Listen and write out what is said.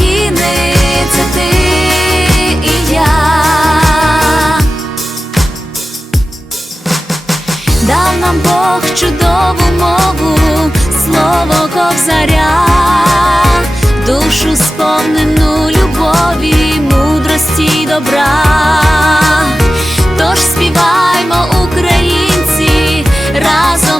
України, це ти і я. Дав нам Бог чудову мову, слово ковзаря, душу сповнену любові, мудрості й добра.